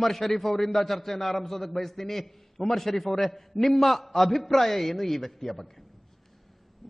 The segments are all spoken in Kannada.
ಉಮರ್ ಶರೀಫ್ ಅವರಿಂದ ಚರ್ಚೆಯನ್ನು ಆರಂಭಿಸೋದಕ್ಕೆ ಬಯಸ್ತೀನಿ. ಉಮರ್ ಶರೀಫ್ ಅವರೇ ನಿಮ್ಮ ಅಭಿಪ್ರಾಯ ಏನು ಈ ವ್ಯಕ್ತಿಯ ಬಗ್ಗೆ?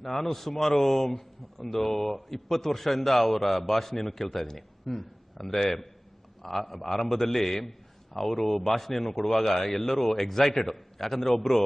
ನಾನು ಸುಮಾರು ಒಂದು ಇಪ್ಪತ್ತು ವರ್ಷದಿಂದ ಅವರ ಭಾಷಣೆಯನ್ನು ಕೇಳ್ತಾ ಇದ್ದೀನಿ. ಅಂದರೆ ಆರಂಭದಲ್ಲಿ ಅವರು ಭಾಷಣೆಯನ್ನು ಕೊಡುವಾಗ ಎಲ್ಲರೂ ಎಕ್ಸೈಟೆಡ್ ಯಾಕಂದರೆ ಒಬ್ಬರು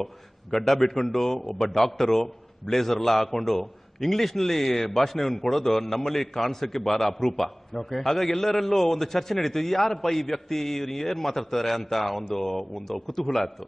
ಗಡ್ಡ ಬಿಟ್ಕೊಂಡು ಒಬ್ಬ ಡಾಕ್ಟರು ಬ್ಲೇಸರ್ ಎಲ್ಲ ಹಾಕೊಂಡು ಇಂಗ್ಲೀಷ್ನಲ್ಲಿ ಭಾಷಣವನ್ನು ಕೊಡೋದು ನಮ್ಮಲ್ಲಿ ಕಾಣಿಸೋಕ್ಕೆ ಬಹಳ ಅಪರೂಪ. ಓಕೆ ಹಾಗಾಗಿ ಎಲ್ಲರಲ್ಲೂ ಒಂದು ಚರ್ಚೆ ನಡೀತು ಯಾರಪ್ಪ ಈ ವ್ಯಕ್ತಿ ಇವ್ರು ಏನ್ ಮಾತಾಡ್ತಾರೆ? ಅಂತ ಒಂದು ಒಂದು ಕುತೂಹಲ ಆಯ್ತು.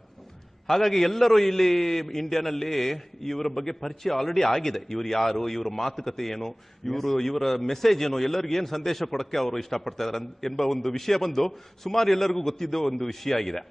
ಹಾಗಾಗಿ ಎಲ್ಲರೂ ಇಲ್ಲಿ ಇಂಡಿಯಾನಲ್ಲಿ ಇವರ ಬಗ್ಗೆ ಪರಿಚಯ ಆಲ್ರೆಡಿ ಆಗಿದೆ. ಇವರು ಯಾರು ಇವರ ಮಾತುಕತೆ ಏನು ಇವರು ಇವರ ಮೆಸೇಜ್ ಏನು ಎಲ್ಲರಿಗೂ ಏನು ಸಂದೇಶ ಕೊಡೋಕ್ಕೆ ಅವರು ಇಷ್ಟಪಡ್ತಾ ಇದ್ದಾರೆ ಎಂಬ ಒಂದು ವಿಷಯ ಬಂದು ಸುಮಾರು ಎಲ್ಲರಿಗೂ ಗೊತ್ತಿದ್ದ ಒಂದು ವಿಷಯ ಆಗಿದೆ.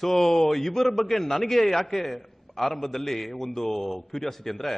ಸೊ ಇವರ ಬಗ್ಗೆ ನನಗೆ ಯಾಕೆ ಆರಂಭದಲ್ಲಿ ಒಂದು ಕ್ಯೂರಿಯಾಸಿಟಿ ಅಂದರೆ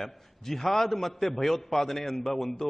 ಜಿಹಾದ್ ಮತ್ತೆ ಭಯೋತ್ಪಾದನೆ ಎಂಬ ಒಂದು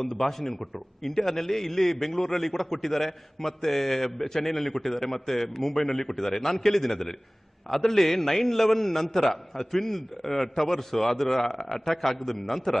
ಒಂದು ಭಾಷಣ ಕೊಟ್ಟರು. ಇಂಡಿಯಾನಲ್ಲಿ ಇಲ್ಲಿ ಬೆಂಗಳೂರಲ್ಲಿ ಕೂಡ ಕೊಟ್ಟಿದ್ದಾರೆ, ಮತ್ತೆ ಚೆನ್ನೈನಲ್ಲಿ ಕೊಟ್ಟಿದ್ದಾರೆ, ಮತ್ತೆ ಮುಂಬೈನಲ್ಲಿ ಕೊಟ್ಟಿದ್ದಾರೆ. ನಾನು ಕೇಳಿದ್ದೀನಿ ಅದರಲ್ಲಿ. ಅದರಲ್ಲಿ ನೈನ್ ಲೆವೆನ್ ನಂತರ ಟ್ವಿನ್ ಟವರ್ಸ್ ಅದರ ಅಟ್ಯಾಕ್ ಆಗಿದ ನಂತರ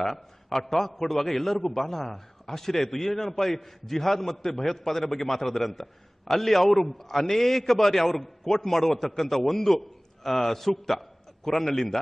ಆ ಟಾಕ್ ಕೊಡುವಾಗ ಎಲ್ಲರಿಗೂ ಬಹಳ ಆಶ್ಚರ್ಯ ಆಯಿತು. ಏನಪ್ಪ ಜಿಹಾದ್ ಮತ್ತು ಭಯೋತ್ಪಾದನೆ ಬಗ್ಗೆ ಮಾತಾಡಿದ್ರೆ ಅಂತ. ಅಲ್ಲಿ ಅವರು ಅನೇಕ ಬಾರಿ ಅವರು ಕೋಟ್ ಮಾಡುವತಕ್ಕಂಥ ಒಂದು ಸೂಕ್ತ. ಕುರಾನ್ನಲ್ಲಿಂದ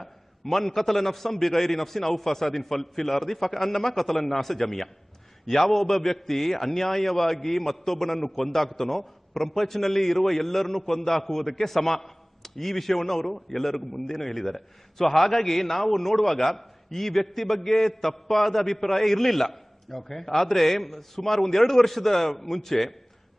ಮನ್ ಕತಲ ನಫ್ಸಂ ಬಿಗೈರಿ ನಫ್ಸಿನ್ ಔ ಫಸಾದಿನ್ ಫಲ್ ಫಿಲ್ ಅರ್ದಿ ಫಕ ಅನ್ನಮ ಕತಲನ್ ನಾಸ ಜಮಿಯ. ಯಾವ ಒಬ್ಬ ವ್ಯಕ್ತಿ ಅನ್ಯಾಯವಾಗಿ ಮತ್ತೊಬ್ಬನನ್ನು ಕೊಂದಾಕ್ತಾನೋ ಪ್ರಪಂಚನಲ್ಲಿ ಇರುವ ಎಲ್ಲರನ್ನು ಕೊಂದಾಕುವುದಕ್ಕೆ ಸಮ. ಈ ವಿಷಯವನ್ನು ಅವರು ಎಲ್ಲರಿಗೂ ಮುಂದೇನೂ ಹೇಳಿದ್ದಾರೆ. ಸೊ ಹಾಗಾಗಿ ನಾವು ನೋಡುವಾಗ ಈ ವ್ಯಕ್ತಿ ಬಗ್ಗೆ ತಪ್ಪಾದ ಅಭಿಪ್ರಾಯ ಇರಲಿಲ್ಲ. ಆದರೆ ಸುಮಾರು ಒಂದೆರಡು ಎರಡು ವರ್ಷದ ಮುಂಚೆ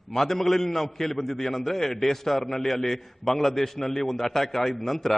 ಮಾಧ್ಯಮಗಳಲ್ಲಿ ನಾವು ಕೇಳಿ ಬಂದಿದ್ದು ಏನಂದ್ರೆ ಡೇ ಸ್ಟಾರ್ನಲ್ಲಿ ಅಲ್ಲಿ ಬಾಂಗ್ಲಾದೇಶ್ನಲ್ಲಿ ಒಂದು ಅಟ್ಯಾಕ್ ಆದ ನಂತರ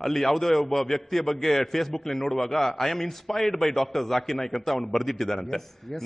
ಅಲ್ಲಿ ಯಾವುದೇ ಒಬ್ಬ ವ್ಯಕ್ತಿಯ ಬಗ್ಗೆ ಫೇಸ್ಬುಕ್ನಲ್ಲಿ ನೋಡುವಾಗ I am inspired by doctor Zakir Naik ಅಂತ ಅವನು ಬರೆದಿಟ್ಟಿದ್ದಾನಂತೆ.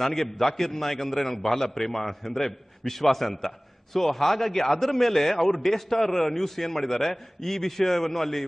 ನನಗೆ ಜಾಕಿರ್ ನಾಯ್ಕ್ ಅಂದ್ರೆ ನನಗೆ ಬಹಳ ಪ್ರೇಮ ಅಂದ್ರೆ ವಿಶ್ವಾಸ ಅಂತ. ಸೊ ಹಾಗಾಗಿ ಅದರ ಮೇಲೆ ಅವರು ಡೇ ಸ್ಟಾರ್ ನ್ಯೂಸ್ ಏನ್ ಮಾಡಿದ್ದಾರೆ ಈ ವಿಷಯವನ್ನು ಅಲ್ಲಿ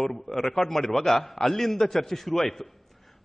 ಅವರು ರೆಕಾರ್ಡ್ ಮಾಡಿರುವಾಗ ಅಲ್ಲಿಂದ ಚರ್ಚೆ ಶುರುವಾಯಿತು.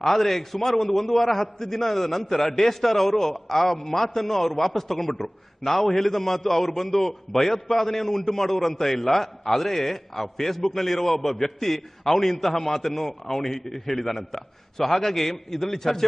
ಆದರೆ ಸುಮಾರು ಒಂದು ಒಂದು ವಾರ ಹತ್ತು ದಿನ ನಂತರ ಡೇ ಸ್ಟಾರ್ ಅವರು ಆ ಮಾತನ್ನು ಅವರು ವಾಪಸ್ ತಗೊಂಡ್ಬಿಟ್ರು. ನಾವು ಹೇಳಿದ ಮಾತು ಅವರು ಬಂದು ಭಯೋತ್ಪಾದನೆಯನ್ನು ಉಂಟು ಮಾಡುವರು ಅಂತ ಇಲ್ಲ. ಆದರೆ ಆ ಫೇಸ್ಬುಕ್ನಲ್ಲಿರುವ ನಲ್ಲಿ ಇರುವ ಒಬ್ಬ ವ್ಯಕ್ತಿ ಅವನು ಇಂತಹ ಮಾತನ್ನು ಅವನು ಹೇಳಿದಾನಂತ. ಸೊ ಹಾಗಾಗಿ ಇದರಲ್ಲಿ ಚರ್ಚೆ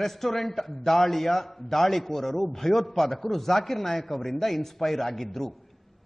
ರೆಸ್ಟೋರೆಂಟ್ ದಾಳಿಯ ದಾಳಿಕೋರರು ಭಯೋತ್ಪಾದಕರು ಜಾಕಿರ್ ನಾಯಕ್ ಅವರಿಂದ ಇನ್ಸ್ಪೈರ್ ಆಗಿದ್ರು.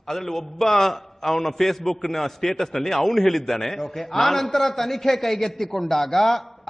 ಅದರಲ್ಲಿ ಒಬ್ಬ ಅವನ ಫೇಸ್ಬುಕ್ನ ಸ್ಟೇಟಸ್ನಲ್ಲಿ ಅವನು ಹೇಳಿದ್ದಾನೆ. ಆ ನಂತರ ತನಿಖೆ ಕೈಗೆತ್ತಿಕೊಂಡಾಗ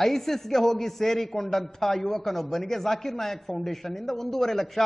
ಐಸಿಸ್ಗೆ ಹೋಗಿ ಸೇರಿಕೊಂಡಂತ ಯುವಕನೊಬ್ಬನಿಗೆ ಜಾಕಿರ್ ನಾಯಕ್ ಫೌಂಡೇಶನ್ ಇಂದ ಒಂದೂವರೆ ಲಕ್ಷ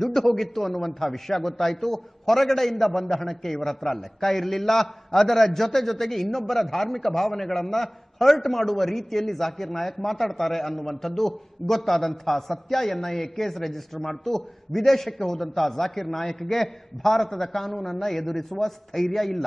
ದುಡ್ಡು ಹೋಗಿತ್ತು ಅನ್ನುವಂತಹ ವಿಷಯ ಗೊತ್ತಾಯಿತು. ಹೊರಗಡೆಯಿಂದ ಬಂದ ಹಣಕ್ಕೆ ಇವರ ಹತ್ರ ಲೆಕ್ಕ ಇರಲಿಲ್ಲ. ಅದರ ಜೊತೆ ಜೊತೆಗೆ ಇನ್ನೊಬ್ಬರ ಧಾರ್ಮಿಕ ಭಾವನೆಗಳನ್ನ ಹರ್ಟ್ ಮಾಡುವ ರೀತಿಯಲ್ಲಿ ಜಾಕಿರ್ ನಾಯಕ್ ಮಾತಾಡ್ತಾರೆ ಅನ್ನುವಂಥದ್ದು ಗೊತ್ತಾದಂತಹ ಸತ್ಯ. N I A case register ಮಾಡ್ತು. ವಿದೇಶಕ್ಕೆ ಹೋದಂತಹ ಜಾಕಿರ್ ನಾಯಕ್ಗೆ ಭಾರತದ ಕಾನೂನನ್ನ ಎದುರಿಸುವ ಸ್ಥೈರ್ಯ ಇಲ್ಲ.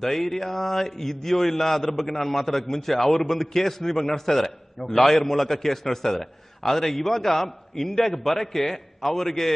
ಧೈರ್ಯ ಇದೆಯೋ ಇಲ್ಲ ಅದ್ರ ಬಗ್ಗೆ ನಾನು ಮಾತಾಡೋಕೆ ಮುಂಚೆ ಅವ್ರು ಬಂದು ಕೇಸ್ ಇವಾಗ ನಡೆಸ್ತಾ ಇದ್ದಾರೆ ಲಾಯರ್ ಮೂಲಕ ಕೇಸ್ ನಡೆಸ್ತಾ ಇದ್ದಾರೆ ಆದ್ರೆ ಇವಾಗ ಇಂಡಿಯಾಗೆ ಬರಕ್ಕೆ ಅವರಿಗೆ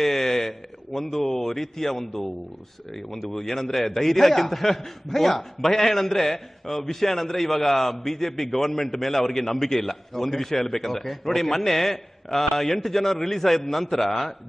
ಒಂದು ರೀತಿಯ ಒಂದು ಒಂದು ಏನಂದ್ರೆ ಧೈರ್ಯಕ್ಕಿಂತ ಭಯ. ಭಯ. ಏನಂದ್ರೆ ವಿಷಯ ಏನಂದ್ರೆ ಇವಾಗ ಬಿಜೆಪಿ ಗವರ್ಮೆಂಟ್ ಮೇಲೆ ಅವರಿಗೆ ನಂಬಿಕೆ ಇಲ್ಲ. ಒಂದು ವಿಷಯ ಹೇಳ್ಬೇಕಂದ್ರೆ. ನೋಡಿ ಮೊನ್ನೆ ಎಂಟು ಜನ ರಿಲೀಸ್ ಆದ ನಂತರ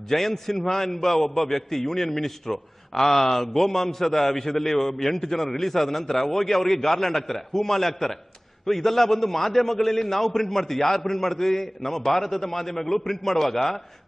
ಜಯಂತ್ ಸಿನ್ಹಾ ಎಂಬ ಒಬ್ಬ ವ್ಯಕ್ತಿ ಯೂನಿಯನ್ ಮಿನಿಸ್ಟ್ರು ಆ ಗೋಮಾಂಸದ ವಿಷಯದಲ್ಲಿ ಎಂಟು ಜನ ರಿಲೀಸ್ ಆದ ನಂತರ ಹೋಗಿ ಅವರಿಗೆ ಗಾರ್ಲ್ಯಾಂಡ್ ಹಾಕ್ತಾರೆ. ಹೂಮಾಲೆ ಹಾಕ್ತಾರೆ. ಸೊ ಇದೆಲ್ಲ ಬಂದು ಮಾಧ್ಯಮಗಳಲ್ಲಿ ನಾವು ಪ್ರಿಂಟ್ ಮಾಡ್ತೀವಿ. ಯಾರು ಪ್ರಿಂಟ್ ಮಾಡ್ತೀವಿ? ನಮ್ಮ ಭಾರತದ ಮಾಧ್ಯಮಗಳು ಪ್ರಿಂಟ್ ಮಾಡುವಾಗ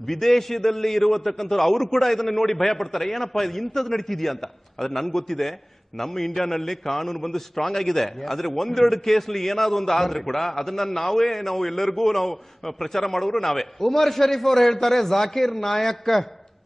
ವಿದೇಶದಲ್ಲಿ ಇರುವತಕ್ಕಂಥವ್ರು ಅವರು ಕೂಡ ಇದನ್ನು ನೋಡಿ ಭಯ ಪಡ್ತಾರೆ ಏನಪ್ಪ ಇಂಥದ್ದು ನಡೀತಿದೆಯಾ ಅಂತ. ಆದ್ರೆ ನನ್ಗೆ ಗೊತ್ತಿದೆ ನಮ್ಮ ಇಂಡಿಯಾನಲ್ಲಿ ಕಾನೂನು ಬಂದು ಸ್ಟ್ರಾಂಗ್ ಆಗಿದೆ. ಆದ್ರೆ ಒಂದೆರಡು ಕೇಸ್ಲಿ ಏನಾದ್ರು ಒಂದು ಆದ್ರೆ ಕೂಡ ಅದನ್ನ ನಾವೇ ನಾವು ಎಲ್ಲರಿಗೂ ನಾವು ಪ್ರಚಾರ ಮಾಡೋರು ನಾವೇ. ಉಮರ್ ಶರೀಫ್ ಅವರು ಹೇಳ್ತಾರೆ ಜಾಕಿರ್ ನಾಯಕ್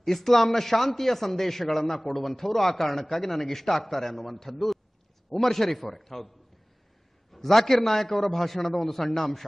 ಇಸ್ಲಾಂನ ಶಾಂತಿಯ ಸಂದೇಶಗಳನ್ನ ಕೊಡುವಂಥವ್ರು ಆ ಕಾರಣಕ್ಕಾಗಿ ನನಗೆ ಇಷ್ಟ ಆಗ್ತಾರೆ ಅನ್ನುವಂಥದ್ದು ಉಮರ್ ಶರೀಫ್ ಅವರೇ. ಹೌದು. ಜಾಕಿರ್ ನಾಯಕ್ ಅವರ ಭಾಷಣದ ಒಂದು ಸಣ್ಣ ಅಂಶ.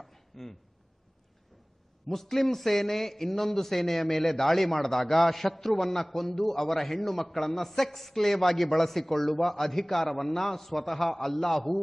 ಮುಸ್ಲಿಂ ಸೇನೆ ಇನ್ನೊಂದು ಸೇನೆಯ ಮೇಲೆ ದಾಳಿ ಮಾಡಿದಾಗ ಶತ್ರುವನ್ನ ಕೊಂದು ಅವರ ಹೆಣ್ಣು ಮಕ್ಕಳನ್ನ ಸೆಕ್ಸ್ ಕ್ಲೇವ್ ಆಗಿ ಬಳಸಿಕೊಳ್ಳುವ ಅಧಿಕಾರವನ್ನ ಸ್ವತಃ ಅಲ್ಲಾಹು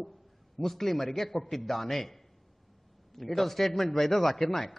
ಮುಸ್ಲಿಮರಿಗೆ ಕೊಟ್ಟಿದ್ದಾನೆ. It was statement by the Zakir Naik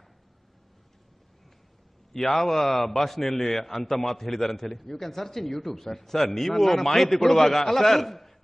ಯಾವ ಭಾಷಣೆಯಲ್ಲಿ ಅಂತ ಮಾತು ಹೇಳಿದ್ದಾರೆ ಅಂತ ಹೇಳಿ you can search in YouTube sir sir ನೀವು ಮಾಹಿತಿ ಕೊಡುವಾಗ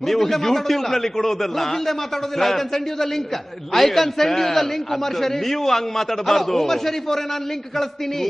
ನೀವು ಯೂಟ್ಯೂಬ್ನಲ್ಲಿ ಕೊಡೋದಲ್ಲ. ಮಾತಾಡೋದಿಲ್ಲ. I can send you the link I can send you the link Umar Sharif ನೀವು ಹಂಗ್ ಮಾತಾಡಬಾರ್ದು. ಉಮರ್ ಶರೀಫ್ ಅವರೇ ನಾನು ಲಿಂಕ್ ಕಳಿಸ್ತೀನಿ.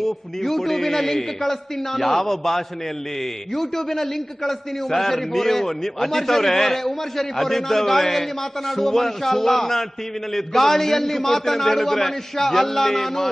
ಯೂಟ್ಯೂಬಿನ ಲಿಂಕ್ ಕಳಿಸ್ತೀನಿ ನಾನು. ಯಾವ ಭಾಷಣೆಯಲ್ಲಿ? ಯೂಟ್ಯೂಬಿನ ಲಿಂಕ್ ಕಳಿಸ್ತೀನಿ ಉಮರ್ ಶರೀಫ್ ಅವರೇ. ಉಮರ್ ಶರೀಫ್ ಅವರೇ ಉಮರ್ ಶರೀಫ್ ಅವರೇ ನಾನು ಗಾಳಿಯಲ್ಲಿ ಮಾತನಾಡುವ ಮನುಷ್ಯ ಅಲ್ಲ. ಟಿವಿನಲ್ಲಿ ಗಾಳಿಯಲ್ಲಿ ಮಾತನಾಡುವ ಮನುಷ್ಯ ಅಲ್ಲ ನಾನು.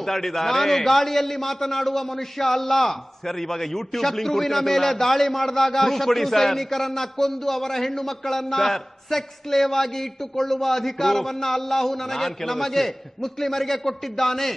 ನಾನು ಗಾಳಿಯಲ್ಲಿ ಮಾತನಾಡುವ ಮನುಷ್ಯ ಅಲ್ಲ. ಸರ್ ಇವಾಗ ಯೂಟ್ಯೂಬ್ ಶತ್ರುವಿನ ಮೇಲೆ ದಾಳಿ ಮಾಡಿದಾಗ ಶತ್ರು ಸೈನಿಕರನ್ನ ಕೊಂದು ಅವರ ಹೆಣ್ಣು ಮಕ್ಕಳನ್ನ. ಸೆಕ್ಸ್ ಸ್ಲೇವ್ ಆಗಿ ಇಟ್ಟುಕೊಳ್ಳುವ ಅಧಿಕಾರವನ್ನ ಅಲ್ಲಾಹು ನನಗೆ ನಮಗೆ ಮುಸ್ಲಿಮರಿಗೆ ಕೊಟ್ಟಿದ್ದಾನೆ.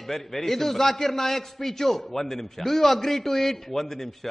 ಇದು ಜಾಕಿರ್ ನಾಯಕ್ ಸ್ಪೀಚು ಒಂದು ನಿಮಿಷ. Do you agree to it ಒಂದು ನಿಮಿಷ.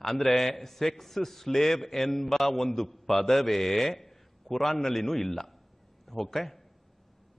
ಅಂದ್ರೆ ಸೆಕ್ಸ್ ಸ್ಲೇವ್ ಎಂಬ ಒಂದು ಪದವೇ ಕುರಾನ್ನಲ್ಲಿನೂ ಇಲ್ಲ. ಓಕೆ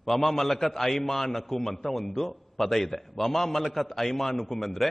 ವಮ ಮಲಕತ್ ಐಮಾ ನಕುಮ್ ಅಂತ ಒಂದು ಪದ ಇದೆ. ವಮಾ ಮಲಕತ್ ಐಮಾನುಕುಮ್ ಅಂದ್ರೆ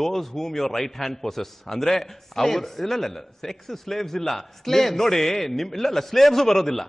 those whom your right hand possess ಅಂದ್ರೆ ಅವ್ರ ಇಲ್ಲ ಇಲ್ಲ ಇಲ್ಲ. ಸೆಕ್ಸ್ ಸ್ಲೇವ್ಸ್ ಇಲ್ಲ. ನೋಡಿ ನಿಮ್ ಇಲ್ಲ ಇಲ್ಲ ಸ್ಲೇವ್ಸ್ ಬರೋದಿಲ್ಲ.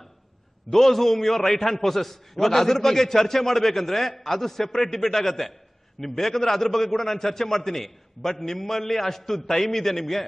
Those whom your right hand possess ಇವಾಗ ಅದ್ರ ಬಗ್ಗೆ ಚರ್ಚೆ ಮಾಡ್ಬೇಕಂದ್ರೆ ಅದು ಸೆಪರೇಟ್ ಡಿಬೇಟ್ ಆಗತ್ತೆ. ನಿಮ್ ಬೇಕಂದ್ರೆ ಅದ್ರ ಬಗ್ಗೆ ಕೂಡ ನಾನು ಚರ್ಚೆ ಮಾಡ್ತೀನಿ. ಬಟ್ ನಿಮ್ಮಲ್ಲಿ ಅಷ್ಟು ಟೈಮ್ ಇದೆ ನಿಮ್ಗೆ.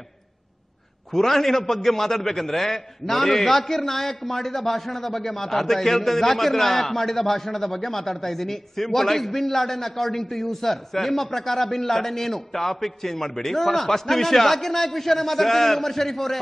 ಖುರಾನಿನ ಬಗ್ಗೆ ಮಾತಾಡ್ಬೇಕಂದ್ರೆ ನಾನು ಜಾಕಿರ್ ನಾಯಕ್ ಮಾಡಿದ ಭಾಷಣದ ಬಗ್ಗೆ ಮಾತಾಡ್ತಾ ಇದ್ದೀನಿ ಜಾಕಿರ್. ನಾಯಕ್ ಮಾಡಿದ ಭಾಷಣದ ಬಗ್ಗೆ ಮಾತಾಡ್ತಾ ಇದ್ದೀನಿ what is bin Laden according to you sir. ನಿಮ್ಮ ಪ್ರಕಾರ ಬಿನ್ ಲಾಡೆನ್ ಏನು ಟಾಪಿಕ್ ಚೇಂಜ್ ಮಾಡಬೇಡಿ. ಫಸ್ಟ್ ವಿಷಯ ಜಾಕಿರ್ ನಾಯಕ್ ವಿಷಯನೇ ಮಾತಾಡ್ತೀನಿ ಉಮರ್ ಶರೀಫ್ ಅವರೇ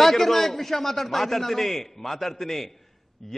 ಜಾಕಿರ್ ನಾಯಕ್ ವಿಷಯ ಮಾತಾಡ್ತಾ ಇದ್ದೀನಿ ಮಾತಾಡ್ತೀನಿ ಮಾತಾಡ್ತೀನಿ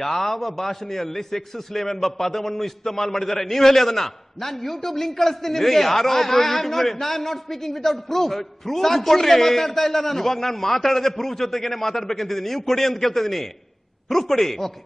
ಯಾವ ಭಾಷಣೆಯಲ್ಲಿ ಸೆಕ್ಸ್ ಸ್ಲೇವ್ ಎಂಬ ಪದವನ್ನು ಇಸ್ತಮಾಲ್ ಮಾಡಿದ್ದಾರೆ? ನೀವ್ ಹೇಳಿ ಅದನ್ನ. ನಾನು ಯೂಟ್ಯೂಬ್ ಲಿಂಕ್ ಕಳಿಸ್ತೀನಿ ನಿಮಗೆ. ಯಾರೋ ಒಬ್ರು YouTube ನಾನು not speaking without proof proof ಕೊಡ್ರಿ. ಮಾತಾಡ್ತಾ ಇಲ್ಲ ನಾನು. ಇವಾಗ ನಾನು ಮಾತಾಡದೆ ಪ್ರೂಫ್ ಜೊತೆಗೇನೆ ಮಾತಾಡ್ಬೇಕಂತಿದ್ದೀನಿ. ನೀವು ಕೊಡಿ ಅಂತ ಕೇಳ್ತಾ ಇದೀನಿ ಪ್ರೂಫ್ ಕೊಡಿ. Okay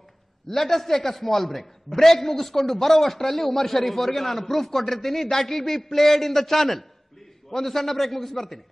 let us take a small break break ಮುಗಿಸ್ಕೊಂಡು ಬರೋವಷ್ಟರಲ್ಲಿ ಉಮರ್ ಶರೀಫ್ ಅವರಿಗೆ ನಾನು ಪ್ರೂಫ್ ಕೊಟ್ಟಿರ್ತೀನಿ. That will be played in the channel ಒಂದು ಸಣ್ಣ ಬ್ರೇಕ್ ಮುಗಿಸಿ ಬರ್ತೀನಿ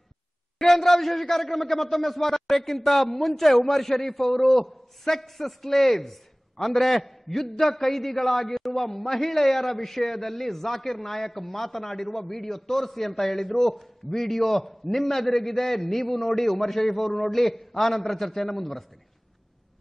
ಕೇಂದ್ರ ವಿಶೇಷ ಕಾರ್ಯಕ್ರಮಕ್ಕೆ ಮತ್ತೊಮ್ಮೆ ಸ್ವಾಗತಕ್ಕಿಂತ ಮುಂಚೆ ಉಮರ್ ಶರೀಫ್ ಅವರು ಸೆಕ್ಸ್ ಸ್ಲೇವ್ಸ್ ಅಂದ್ರೆ ಯುದ್ಧ ಕೈದಿಗಳಾಗಿರುವ ಮಹಿಳೆಯರ ವಿಷಯದಲ್ಲಿ ಜಾಕಿರ್ ನಾಯಕ್ ಮಾತನಾಡಿರುವ ವಿಡಿಯೋ ತೋರಿಸಿ ಅಂತ ಹೇಳಿದ್ರು. ವಿಡಿಯೋ ನಿಮ್ಮೆದುರಿಗಿದೆ ನೀವು ನೋಡಿ ಉಮರ್ ಶರೀಫ್ ಅವರು ನೋಡ್ಲಿ. ಆ ನಂತರ ಚರ್ಚೆಯನ್ನು ಮುಂದುವರೆಸ್ತೀನಿ.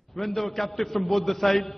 When were captive from both the side,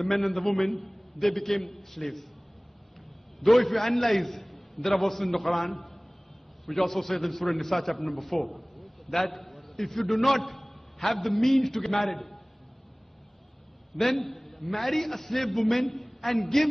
the men and the women, they became slaves. Though if analyze, which also says in Surah Nisa chapter number 4, that if you do not have the means to get married, then marry a slave woman and give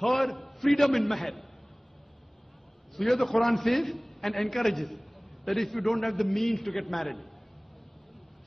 her freedom in mahar. So here the Quran says and encourages that if you don't have the means to get married,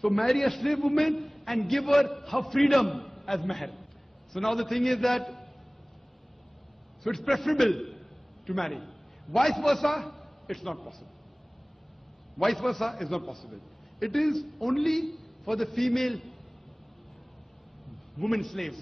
so marry a slave woman and give her her freedom as mahar. So now the thing is that, so it's preferable to marry. Vice versa, it's not possible. Vice versa is not possible. It is only for the female women slaves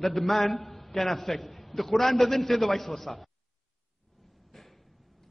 that the man can have sex. The Quran doesn't say the vice versa.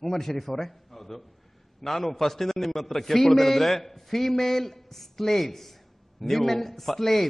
Umar Sharif ಅವರೇ ಹೌದು ನಾನು ಫಸ್ಟ್ ಇಂದ ನಿಮ್ಮ ಹತ್ರ ಫೀಮೇಲ್ ಕೇಳ್ಕೊಳ್ಳೋದಂದ್ರೆ ಫೀಮೇಲ್ ಸ್ಲೇವ್ಸ್ ನೀವು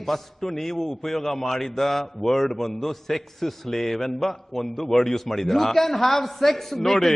ಫಸ್ಟ್ ನೀವು ಉಪಯೋಗ ಮಾಡಿದ ವರ್ಡ್ ಬಂದು ಸೆಕ್ಸ್ ಸ್ಲೇವ್ ಎಂಬ ಒಂದು ವರ್ಡ್ ಯೂಸ್ ಯು ಮಾಡಿದ್ದೀರಾ ಕ್ಯಾನ್ ಹ್ಯಾವ್ ಸೆಕ್ಸ್ ನೋಡಿ.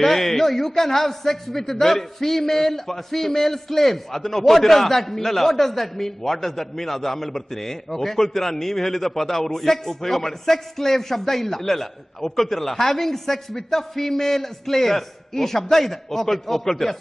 You can have sex with the female female slave ಅದನ್ನ what does that mean what does that mean what does that mean ಅದು ಆಮೇಲೆ ಬರ್ತೀನಿ. ಒಪ್ಕೊಳ್ತೀರಾ? ನೀವು ಹೇಳಿದ ಪದ ಅವರು ಉಪಯೋಗ ಮಾಡಿ ಸೆಕ್ಸ್ ಸ್ಲೇವ್ ಶಬ್ದ ಇಲ್ಲ. ಇಲ್ಲ ಇಲ್ಲ. ಒಪ್ಕೊಳ್ತೀರಲ್ಲ? Having sex with the female slave ಈ ಶಬ್ದ ಇದೆ. ಒಪ್ಕೊಳ್- ಒಪ್ಕೊಳ್ತೀರಾ?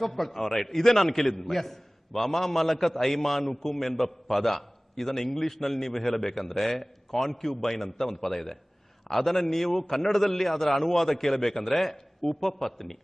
ರೈಟ್ ಇದೇ ನಾನು ಕೇಳಿದ್ದು Yes. ವಮ ಮಲಕತ್ ಐಮಾನುಕುಮ್ ಎಂಬ ಪದ ಇದನ್ನು ಇಂಗ್ಲೀಷ್ನಲ್ಲಿ ನೀವು ಹೇಳಬೇಕಂದ್ರೆ ಕಾನ್ಕ್ಯೂಬೈನ್ ಅಂತ ಒಂದು ಪದ ಇದೆ. ಅದನ್ನು ನೀವು ಕನ್ನಡದಲ್ಲಿ ಅದರ ಅನುವಾದ ಕೇಳಬೇಕಂದ್ರೆ ಉಪಪತ್ನಿ.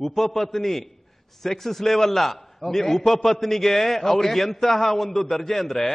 ಉಪಪತ್ನಿ ಸೆಕ್ಸ್ ಸ್ಲೇವ್ ಅಲ್ಲ. ಉಪಪತ್ನಿಗೆ. ಅವ್ರಿಗೆ ಎಂತಹ ಒಂದು ದರ್ಜೆ ಅಂದ್ರೆ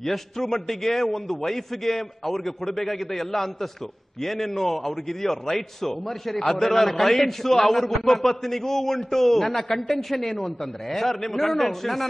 ಎಷ್ಟ್ರ ಮಟ್ಟಿಗೆ ಒಂದು ವೈಫ್ಗೆ ಅವ್ರಿಗೆ ಕೊಡಬೇಕಾಗಿದ್ದ ಎಲ್ಲ ಅಂತಸ್ತು. ಏನೇನು ಅವ್ರಿಗಿದೆಯೋ ರೈಟ್ಸ್ ಉಮರ್ ಶರೀಫ್ ಅವ್ರೆ, ಅದರ ರೈಟ್ಸ್ ಅವ್ರ ಅವ್ರಿಗೆ ಪತ್ನಿಗೂ ಉಂಟು. ನನ್ನ ಕಂಟೆನ್ಷನ್ ಏನು ಅಂತಂದ್ರೆ ಸರ್ ನಿಮ್ಮ contention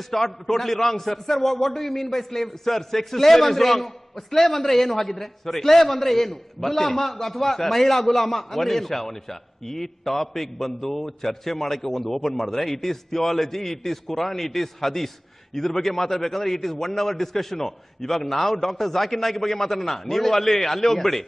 is not totally wrong, sir. Sir what do you mean by slave sir sex slave slave ಅಂದ್ರೆ ಏನು? ಸ್ಲೇವ್ ಅಂದ್ರೆ ಏನು ಹಾಗಿದ್ರೆ? ಸ್ಲೇವ್ ಅಂದ್ರೆ ಏನು. ಗುಲಾಮ ಅಥವಾ ಮಹಿಳಾ ಗುಲಾಮ ಒಂದ್ ನಿಮಿಷ ಒಂದ್ ನಿಮಿಷ. ಈ ಟಾಪಿಕ್ ಬಂದು ಚರ್ಚೆ ಮಾಡಕ್ಕೆ ಒಂದು ಓಪನ್ ಮಾಡಿದ್ರೆ it is theology it is Quran it is Hadith ಇದ್ರ ಬಗ್ಗೆ ಮಾತಾಡ್ಬೇಕಂದ್ರೆ it is one hour discussion ಇವಾಗ ನಾವು ಡಾಕ್ಟರ್ ಜಾಕಿರ್ ನಾಯ್ಕ್ ಬಗ್ಗೆ ಮಾತಾಡೋಣ. ನೀವು ಅಲ್ಲಿ ಅಲ್ಲೇ ಹೋಗ್ಬೇಡಿ.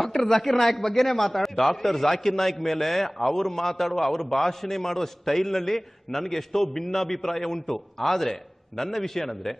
ಡಾಕ್ಟರ್ ಜಾಕಿರ್ ನಾಯಕ್ ಬಗ್ಗೆನೇ ಮಾತಾಡ ಡಾಕ್ಟರ್ ಜಾಕಿರ್ ನಾಯ್ಕ್ ಮೇಲೆ ಅವರು ಮಾತಾಡುವ ಅವ್ರು ಭಾಷಣೆ ಮಾಡುವ ಸ್ಟೈಲ್ನಲ್ಲಿ ನನಗೆ ಎಷ್ಟೋ ಭಿನ್ನಾಭಿಪ್ರಾಯ ಉಂಟು. ಆದ್ರೆ ನನ್ನ ವಿಷಯ ಏನಂದ್ರೆ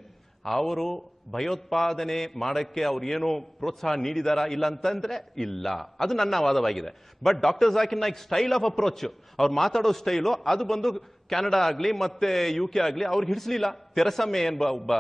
ಅವರು ಭಯೋತ್ಪಾದನೆ ಮಾಡೋಕ್ಕೆ ಅವ್ರು ಏನು ಪ್ರೋತ್ಸಾಹ ನೀಡಿದಾರಾ ಇಲ್ಲ ಅಂತಂದ್ರೆ ಇಲ್ಲ. ಅದು ನನ್ನ ವಾದವಾಗಿದೆ. But doctor Zakir Naik style of approach ಅವ್ರು ಮಾತಾಡೋ ಸ್ಟೈಲು ಅದು ಬಂದು ಕೆನಡಾ ಆಗಲಿ ಮತ್ತೆ ಯು ಕೆ ಆಗಲಿ ಅವ್ರಿಗೆ ಹಿಡಿಸ್ಲಿಲ್ಲ. ತೆರಸಮ್ಮೆ ಎಂಬ ಒಬ್ಬ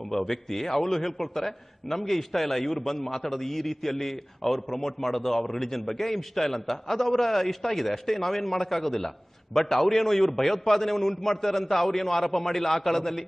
ಒಬ್ಬ ವ್ಯಕ್ತಿ ಅವಳು ಹೇಳ್ಕೊಳ್ತಾರೆ ನಮಗೆ ಇಷ್ಟ ಇಲ್ಲ ಇವ್ರು ಬಂದು ಮಾತಾಡೋದು ಈ ರೀತಿಯಲ್ಲಿ ಅವ್ರು ಪ್ರಮೋಟ್ ಮಾಡೋದು ಅವ್ರ ರಿಲಿಜನ್ ಬಗ್ಗೆ ಇಷ್ಟ ಇಲ್ಲ ಅಂತ. ಅದು ಅವರ ಇಷ್ಟ ಆಗಿದೆ. ಅಷ್ಟೇ ನಾವೇನು ಮಾಡೋಕ್ಕಾಗೋದಿಲ್ಲ. ಬಟ್ ಅವ್ರೇನು ಇವ್ರು ಭಯೋತ್ಪಾದನೆಯನ್ನು ಉಂಟು ಮಾಡ್ತಾರಂತ ಅವ್ರೇನು ಆರೋಪ ಮಾಡಿಲ್ಲ ಆ ಕಾಲದಲ್ಲಿ.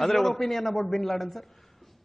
ಅಂದ್ರೆ opinion about bin Laden sir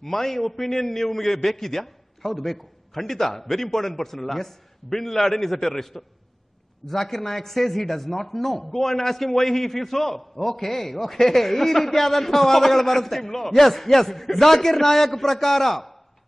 my opinion ನಿಮಗೆ ಬೇಕಿದ್ಯಾ? ಹೌದು ಬೇಕು. ಖಂಡಿತ ವೆರಿ ಇಂಪಾರ್ಟೆಂಟ್ ಪರ್ಸನ್ ಅಲ್ಲ. Yes. Bin Laden is a terrorist Zakir Naik says he does not know go and ask him why he feel so okay okay ಈ ರೀತಿಯಾದಂತಹ ವಾದಗಳು ಬರುತ್ತೆ. law. Yes yes Zakir Naik ಪ್ರಕಾರ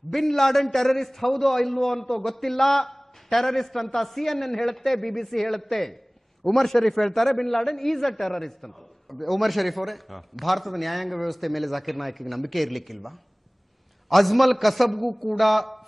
ಬಿನ್ ಲಾಡನ್ ಟೆರರಿಸ್ಟ್ ಹೌದೋ ಇಲ್ವೋ ಅಂತ ಗೊತ್ತಿಲ್ಲ. ಟೆರರಿಸ್ಟ್ ಅಂತ ಸಿ ಎನ್ ಎನ್ ಹೇಳುತ್ತೆ ಬಿಬಿಸಿ ಹೇಳುತ್ತೆ. ಉಮರ್ ಶರೀಫ್ ಹೇಳ್ತಾರೆ bin Laden is a terrorist ಅಂತ. ಉಮರ್ ಶರೀಫ್ ಅವರೇ ಭಾರತದ ನ್ಯಾಯಾಂಗ ವ್ಯವಸ್ಥೆ ಮೇಲೆ ಜಾಕಿರ್ ನಾಯಕಿಗೆ ನಂಬಿಕೆ ಇರ್ಲಿಕ್ಕಿಲ್ವಾ? ಅಜ್ಮಲ್ ಕಸಬ್ಗೂ ಕೂಡ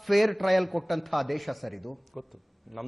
ಫೇರ್ ಟ್ರಯಲ್ ಕೊಟ್ಟಂತಹ ದೇಶ ಸರ್ ಇದು. ಗೊತ್ತು.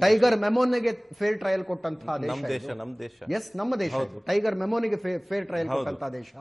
ಟೈಗರ್ ಮೆಮೋನಿಗೆ ಫೇರ್ ಟ್ರಯಲ್ ಕೊಟ್ಟಂತಹ ದೇಶ ಎಸ್ ನಮ್ಮ ದೇಶ ಟೈಗರ್ ಮೆಮೋನಿಗೆ ಫೇರ್ ಟ್ರಯಲ್ ಕೊಟ್ಟಂತಹ ಕೊಟ್ಟಂತ ದೇಶ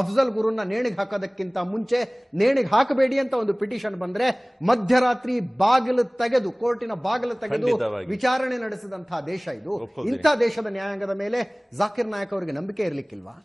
ಅಫ್ಜಲ್ ಗುರುನ ನೇಣಿಗೆ ಹಾಕೋದಕ್ಕಿಂತ ಮುಂಚೆ ನೇಣಿಗೆ ಹಾಕಬೇಡಿ ಅಂತ ಒಂದು ಪಿಟಿಷನ್ ಬಂದ್ರೆ ಮಧ್ಯರಾತ್ರಿ ಬಾಗಿಲು ತೆಗೆದು ಕೋರ್ಟಿನ ಬಾಗಿಲು ತೆಗೆದು ವಿಚಾರಣೆ ನಡೆಸಿದಂತಹ ದೇಶ ಇದು. ಇಂಥ ದೇಶದ ನ್ಯಾಯಾಂಗದ ಮೇಲೆ ಜಾಕಿರ್ ನಾಯಕ್ ಅವರಿಗೆ ನಂಬಿಕೆ ಇರ್ಲಿಕ್ಕಿಲ್ವಾ?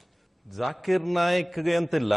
ಜಾಕಿರ್ ನಾಯಕ್ಗೆ ಅಂತಿಲ್ಲ,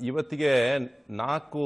ಇವತ್ತಿಗೆ ನಾಲ್ಕು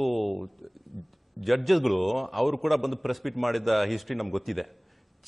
ಜಡ್ಜಸ್ಗಳು ಅವರು ಕೂಡ ಬಂದು ಪ್ರೆಸ್ ಮೀಟ್ ಮಾಡಿದ ಹಿಸ್ಟ್ರಿ ನಮ್ಗೆ ಗೊತ್ತಿದೆ.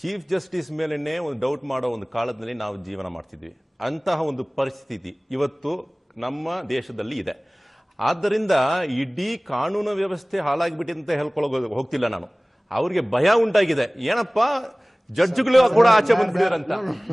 ಚೀಫ್ ಜಸ್ಟಿಸ್ ಮೇಲೆನೇ ಒಂದು ಡೌಟ್ ಮಾಡೋ ಒಂದು ಕಾಲದಲ್ಲಿ ನಾವು ಜೀವನ ಮಾಡ್ತಿದ್ವಿ. ಅಂತಹ ಒಂದು ಪರಿಸ್ಥಿತಿ ಇವತ್ತು ನಮ್ಮ ದೇಶದಲ್ಲಿ ಇದೆ. ಆದ್ದರಿಂದ ಇಡೀ ಕಾನೂನು ವ್ಯವಸ್ಥೆ ಹಾಳಾಗಿಬಿಟ್ಟಿದೆ ಅಂತ ಹೇಳ್ಕೊಳ್ಳೋ ಹೋಗ್ತಿಲ್ಲ ನಾನು. ಅವ್ರಿಗೆ ಭಯ ಉಂಟಾಗಿದೆ. ಏನಪ್ಪ ಜಡ್ಜ್ಗಳು ಕೂಡ ಆಚೆ ಬಂದ್ಬಿಡಿದ್ರಂತ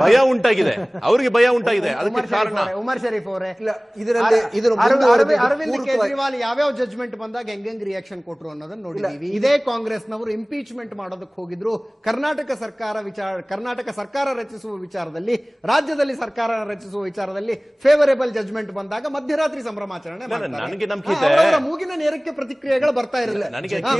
ಭಯ ಉಂಟಾಗಿದೆ. ಅವ್ರಿಗೆ ಭಯ ಉಂಟಾಗಿದೆ. ಅದಕ್ಕೆ ಉಮರ್ ಶರೀಫ್ ಕಾರಣ ಉಮರ್ ಶರೀಫ್ ಅವರೇ. ಇಲ್ಲ, ಇದರಲ್ಲಿ- ಅರ- ಅರವಿಂದ್- ಕೇಜ್ರಿವಾಲ್ ಯಾವ್ಯಾವ ಜಡ್ಜ್ಮೆಂಟ್ ಬಂದಾಗ ಹೆಂಗ್ ರಿಯಾಕ್ಷನ್ ಕೊಟ್ರು ಅನ್ನೋದನ್ನ ನೋಡಿದೀವಿ. ಇದೇ ಕಾಂಗ್ರೆಸ್ ನವರು ಇಂಪೀಚ್ಮೆಂಟ್ ಮಾಡೋದಕ್ಕೆ ಹೋಗಿದ್ರು. ಕರ್ನಾಟಕ ಸರ್ಕಾರ ವಿಚಾರ ಕರ್ನಾಟಕ ಸರ್ಕಾರ ರಚಿಸುವ ವಿಚಾರದಲ್ಲಿ ರಾಜ್ಯದಲ್ಲಿ ಸರ್ಕಾರ ರಚಿಸುವ ವಿಚಾರದಲ್ಲಿ ಫೇವರೇಬಲ್ ಜಡ್ಜ್ಮೆಂಟ್ ಬಂದಾಗ ಮಧ್ಯರಾತ್ರಿ ಸಂಭ್ರಮಾಚರಣೆ. ನನಗೆ ನಂಬಿಕೆ ಇದೆ. ಮೂಗಿನ ನೇರಕ್ಕೆ ಪ್ರತಿಕ್ರಿಯೆಗಳು ಬರ್ತಾ ಇರಲಿಲ್ಲ. ನನಗೆ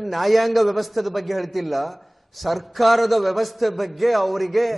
ನ್ಯಾಯಾಂಗ ವ್ಯವಸ್ಥೆದ ಬಗ್ಗೆ ಹೇಳ್ತಿಲ್ಲ. ಸರ್ಕಾರದ ವ್ಯವಸ್ಥೆ ಬಗ್ಗೆ ಅವರಿಗೆ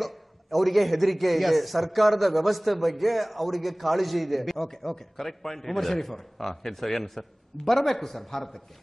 ಅವರಿಗೆ ಹೆದರಿಕೆ ಇದೆ. ಸರ್ಕಾರದ ವ್ಯವಸ್ಥೆ ಬಗ್ಗೆ ಅವರಿಗೆ ಕಾಳಜಿ ಇದೆ. Okay okay correct point Umar Sharif ಅವರು. ಹಾ ಹೇಳಿ ಸರ್ ಏನು ಸರ್? ಬರಬೇಕು ಸರ್ ಭಾರತಕ್ಕೆ.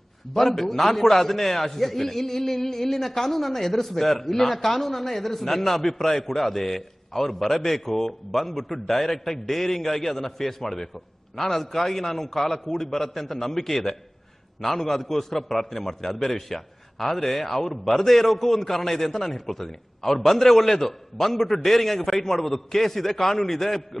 ನಾನು ನಾನ್ ಕೂಡ ಅದನ್ನೇ ಆಶಿಸುತ್ತೇನೆ. ಇಲ್ಲಿ- ಇಲ್ಲಿ- ಇಲ್ಲಿ- ಇಲ್ಲಿ- ಇಲ್ಲಿನ ಕಾನೂನನ್ನ ಎದುರಿಸಬೇಕು. ಇಲ್ಲಿನ ಕಾನೂನನ್ನ ಎದುರಿಸಬೇಕು. ನನ್ನ ಅಭಿಪ್ರಾಯ ಕೂಡ ಅದೇ. ಅವ್ರು ಬರಬೇಕು ಬಂದ್ಬಿಟ್ಟು ಡೈರೆಕ್ಟ್ ಆಗಿ ಡೇರಿಂಗ್ ಆಗಿ ಅದನ್ನ ಫೇಸ್ ಮಾಡಬೇಕು. ನಾನು ಅದಕ್ಕಾಗಿ ನಾನು ಕಾಲ ಕೂಡಿ ಬರುತ್ತೆ ಅಂತ ನಂಬಿಕೆ ಇದೆ. ನಾನು ಅದಕ್ಕೋಸ್ಕರ ಪ್ರಾರ್ಥನೆ ಮಾಡ್ತೀನಿ. ಅದು ಬೇರೆ ವಿಷಯ. ಆದ್ರೆ ಅವ್ರು ಬರದೇ ಇರೋಕ್ಕೂ ಒಂದು ಕಾರಣ ಇದೆ ಅಂತ ನಾನು ಹೇಳ್ಕೊಳ್ತಾ ಇದೀನಿ. ಅವ್ರು ಬಂದ್ರೆ ಒಳ್ಳೇದು. ಬಂದ್ಬಿಟ್ಟು ಡೇರಿಂಗ್ ಆಗಿ ಫೈಟ್ ಮಾಡ್ಬೋದು. ಕೇಸ್ ಇದೆ, ಕಾನೂನು ಇದೆ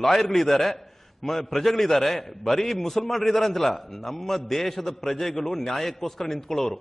ಲಾಯರ್ಗಳಿದ್ದಾರೆ ಪ್ರಜೆಗಳಿದ್ದಾರೆ ಬರೀ ಮುಸಲ್ಮಾನರು ಇದ್ದಾರೆ ಅಂತಿಲ್ಲ. ನಮ್ಮ ದೇಶದ ಪ್ರಜೆಗಳು ನ್ಯಾಯಕ್ಕೋಸ್ಕರ ನಿಂತ್ಕೊಳ್ಳೋರು.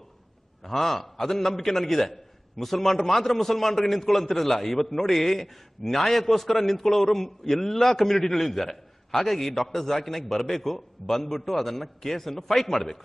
ಹಾ, ಅದನ್ನ ನಂಬಿಕೆ ನನಗಿದೆ. ಮುಸಲ್ಮಾನರು ಮಾತ್ರ ಮುಸಲ್ಮಾನರಿಗೆ ನಿಂತ್ಕೊಳ್ಳಂತಿರಲಿಲ್ಲ ಇವತ್ತು ನೋಡಿ ನ್ಯಾಯಕ್ಕೋಸ್ಕರ ನಿಂತ್ಕೊಳ್ಳೋರು ಎಲ್ಲಾ ಕಮ್ಯುನಿಟಿನಲ್ಲಿ ಇದ್ದಾರೆ ಹಾಗಾಗಿ ಡಾಕ್ಟರ್ ಜಾಕಿನಾಗಿ ಬರಬೇಕು, ಬಂದ್ಬಿಟ್ಟು ಅದನ್ನ ಕೇಸನ್ನು ಫೈಟ್ ಮಾಡಬೇಕು.